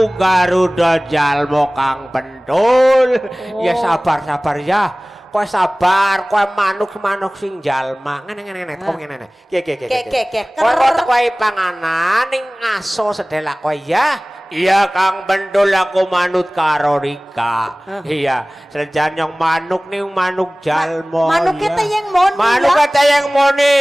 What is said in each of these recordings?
aku Garuda Jalmo Kang Pentul. Ya sabar sabar ya. Kowe sabar, kowe manuk-manuk sing jalma. Ngene ngene ngene, kok ngene ngene. Ki ki ki. Ki, ki. Kowe kowe panganan ning ngaso sedela kowe ya. Iya Kang Pentul aku manut karo Rika. Iya, sejan yang manuk nih manuk jalmo. manuk ya. kita yang moni Manuk ya. yang moni,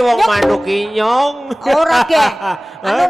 wong manuk inyong. Ora ke. Anu.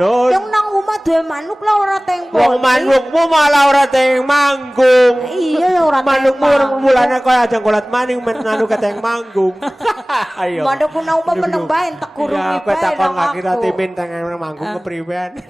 Dul. Yang nang omah duwe manuk lah ora teng Wong moni. manukmu malah ora teng manggung. Iya ya ora teng Manukmu mulane koyo ajang kolat maning men manuk kata yang manggung. Ayo. Manukku nang omah meneng bae entek kurungi Ya, kowe takon aku. ratimin teng manggung kepriwen.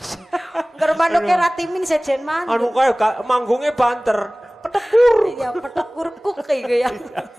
Ger manuke ratimin sejen manuk. Anu koyo gak manggungnya banter. Petekur. Iya petekur kuk iki ya.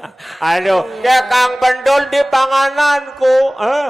Aduh, ya Kang Pendul di pangananku. Eh,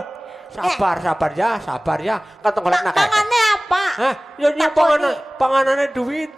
sabar, sabar ya, sabar ya. Kata kolat nak. Tangane apa? Hah? Ya Tak panganan, koni. panganannya duit.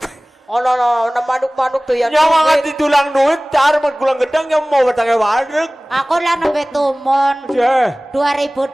Oh no no, no manuk-manuk tuh ya. Nyawa nganti tulang duit, cara gulang gedang yang mau bertangga waduk. Aku lah nembe tumon. Ya, 2018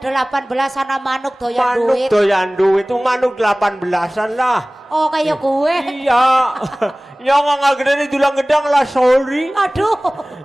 ana manuk doyan manuk duit. doyan duit, itu manuk 18-an lah. Oh kayak gue. Iya, nyawa nggak gede nih tulang gedang lah, sorry. Aduh.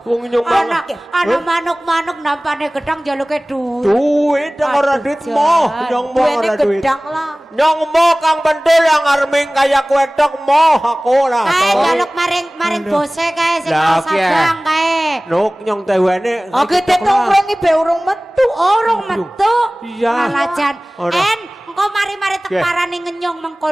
Wong nyong Anak banget. ana manuk-manuk nampane gedang jaluke duit. Duit, yang ora duit yang moh Duene ora duit. gedang lah. Nyong moh kang pentul yang arming kayak wedok moh aku lah. Kae sorry. jaluk maring maring bose kae sing bang kae. Nuk nyong tewane. Oh gede tongkrongi be urung metu. Urung metu. Iya. Ngalajan. Ora. En engko mari-mari tek Ki. parane ngenyong mengko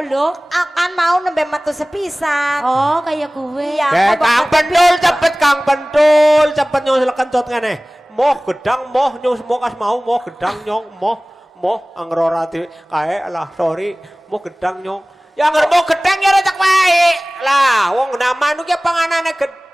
lho. Akan mau nembe metu sepisan. Oh kayak gue. Iya. Eh, Kang Pentul biasa. cepet Kang Pentul, cepet nyong sila kencot ngene. Moh gedang moh nyong semua kas mau moh gedang nyong moh moh angrora di kae lah sorry moh gedang nyong. Ya anger moh gedang ya rejak wae. Lah wong nama nu ki panganane gedang.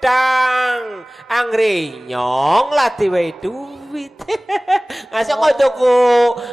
Anggre nyong lah diwe duit. Ngasih kok tuku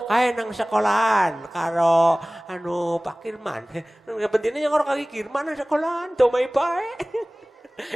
kae nang sekolahan karo anu Pak Kirman. Yang pentingnya yang orang kaki Kirman nang sekolahan domai bae.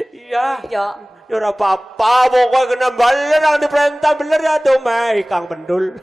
Iya. Iya. Ya ora apa-apa, pokoknya kena bener yang diperintah bener ya domai Kang Pendul.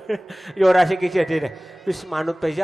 ya ora sik iki dene. Wis manut bae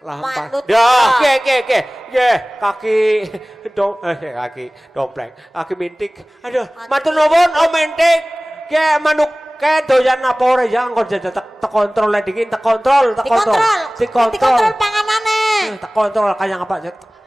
ya. Manut Ya, lah. ke ke ke. Ye, kaki dom eh kaki dompleng, kaki mintik. Aduh, matur nuwun Om Mintik. Ke manuk ke doyan apa ora ya? Engko jajan tak tak kontrol lah dingin tak kontrol tak kontrol Dikontrol. dikontrol panganane. Eh, tak kontrol kayak apa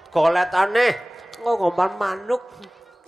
goletane. Oh ngomban manuk.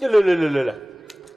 Lho lho lho lho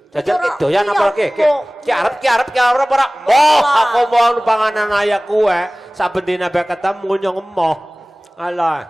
jajan ki doyan apa ki ki ki arep ki arep ki arep ora. Moh aku mau panganan ayah kue saben dina ketemu nyong moh alah.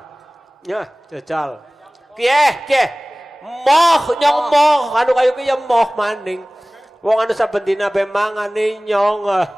Ya jajal. Ki eh ki moh nyong moh. anu kayu ki ya moh maning. Wong anu saben dina bae mangane nyong ah.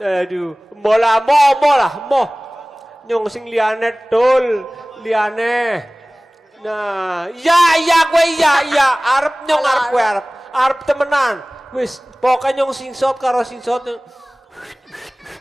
aduh mola moh lah moh. Nyong sing liyane dul liyane. Nah iya iya gue iya iya. Arep nyong arep gue arep. Arep temenan. Wis pokoknya nyong singsot karo singsot. Nyong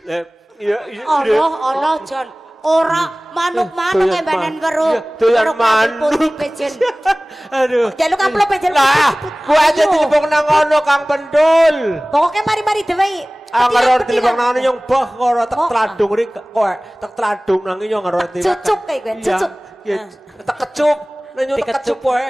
Eh, iya iya iya. Allah Allah Jon. Ora manuk-manuk Doyan e karo iya, karo kabeh manuk. pejen. aduh. Jaluk amplop ya, jaluk lah gue aja telepon nang ono kang pendul. Pokoknya mari-mari dewe. Ah, Petilan, ngaror petilan. telepon nang ono nyong boh karo tak Oh. tradung ri kowe tak tradung nang telepon Cucuk kayak gue, Iya, cucuk. iya tak kecup. Nang nyong tak kecup kowe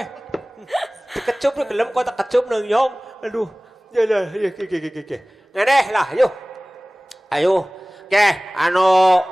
dikecup lu gelem kok tak kecup nang nyong. Aduh. Ya ya ya ki ki ki ki ki ngene lah yuk ayo. Ke anu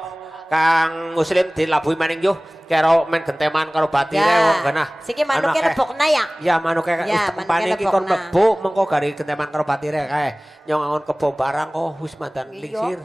Kang Muslim dilabui maning yo karo men genteman karo batire wong Ya. genah Siki manuknya Anak, eh. nebokna ya. Ya manuke Ya, tempane iki kon mlebu mengko gari genteman karo batire kae. Nyong angon kebo barang kok wis mandan Iya. lingsir.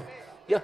Yo.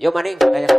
Yo maning kaya.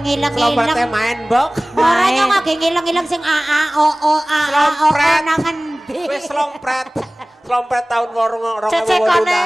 Ngilang-ngilang. main, Bok. Orangnya lagi ngilang-ngilang sing a a o o a a o o Slompret. nang endi. Wis selompret. Selompret tahun 2018. Cecekane.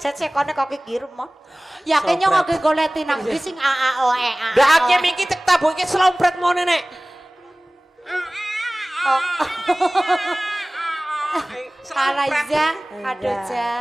Cecekone kok iki rumah. Yakin yo Sopret. nggo goleti nang ndi sing a a o e a. Dah hakim iki cek tabu iki slompret mone nek. Kalaja, aduh Enggak. ja.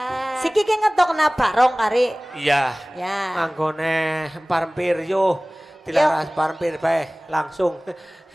Siki ki ngetokna barong kari. Iya. Ya. Anggone parempir yo. Dilaras parempir bae langsung.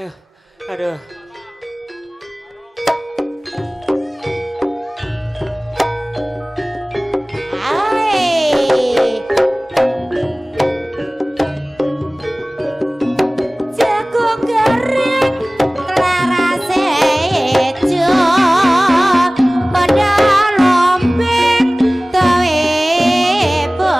Aduh.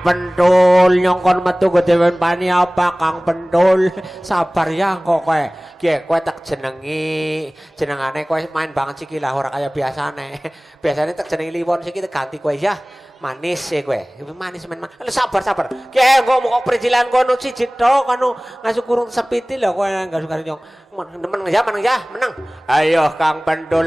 Pentul nyongkon metu gedewen pani apa Kang Pentul sabar ya kok kowe. Ki kowe tak jenengi. Jenengane kowe main banget siki lah ora kaya biasane. Biasane tak jenengi liwon siki tak ganti kowe ya. Manis ya kowe. Manis men. Alah, sabar sabar. Ki ngomong kok perizilan kono siji tok kono ngasuk kurung sepiti lho kowe enggak suka nyong. Men- menang ya menang ya menang ayo Kang Pentul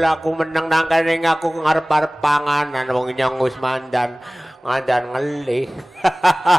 aku menang nang kene aku ngarep-arep panganan wong nyong wis mandan ngadan ngeli.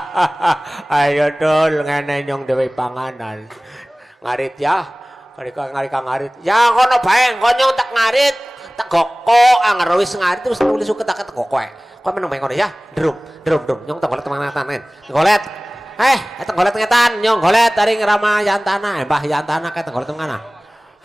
Ayo dul ngene nyong dhewe panganan. Ngarit ya. Karika ngarika ngarit. Ya kono bae, nyong tak ngarit. Tak goko anger wis ngarit terus nulis suket tak goko kowe. Kowe meneng bae kono ya. Drum, drum, drum. Nyong tak golet teman tanen. Golet. Eh, tak golet ngetan, nyong golet taring Rama Yantana, eh, Mbah Yantana kae tak golet mana.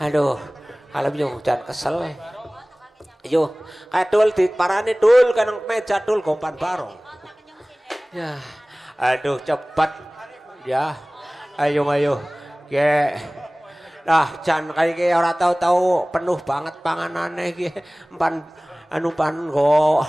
Aduh, kalau nyong jangan kesel. eh. Kayak dul di parane dul kanang meja dul gompan barong. Ya, aduh cepat. Ya, ayo ayo. Ge. Nah, jan kayak ge ora tahu-tahu penuh banget panganane ge. Empan anu pan go.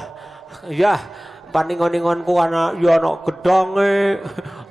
Ya, paningon-ingonku ana ya ana gedonge,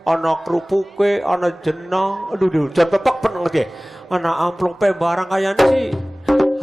ana krupuke, ana jenang. Aduh, aduh, jan pepek peneng ge. Ana amplop barang kayane sih.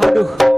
Aduh.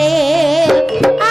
রে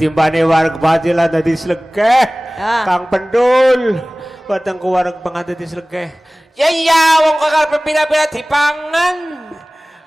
timbane wareg pati lah dadi slegeh. Ah. Kang Pendul, batang ku wareg banget dadi slegeh. Ya iya, wong kakal pepira-pira dipangan.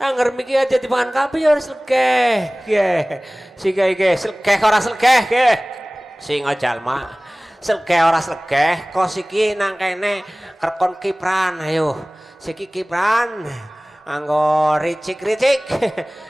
Angger miki aja dipangan kabeh ya harus slegeh. Nggih. Sing iki slegeh ora slegeh nggih. Sing jalma. Slegeh ora slegeh, kos iki nang kene krekon kipran ayo. Siki kipran. Anggo ricik-ricik.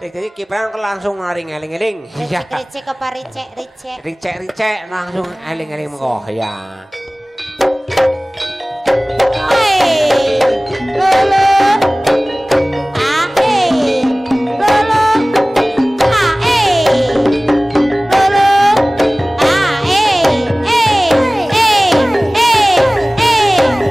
Kipran kok langsung naring eling-eling. Iya. Ricik apa ricek Ricek-ricek langsung eling-eling mengko ya.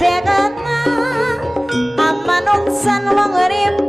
Degan amanun san wong urip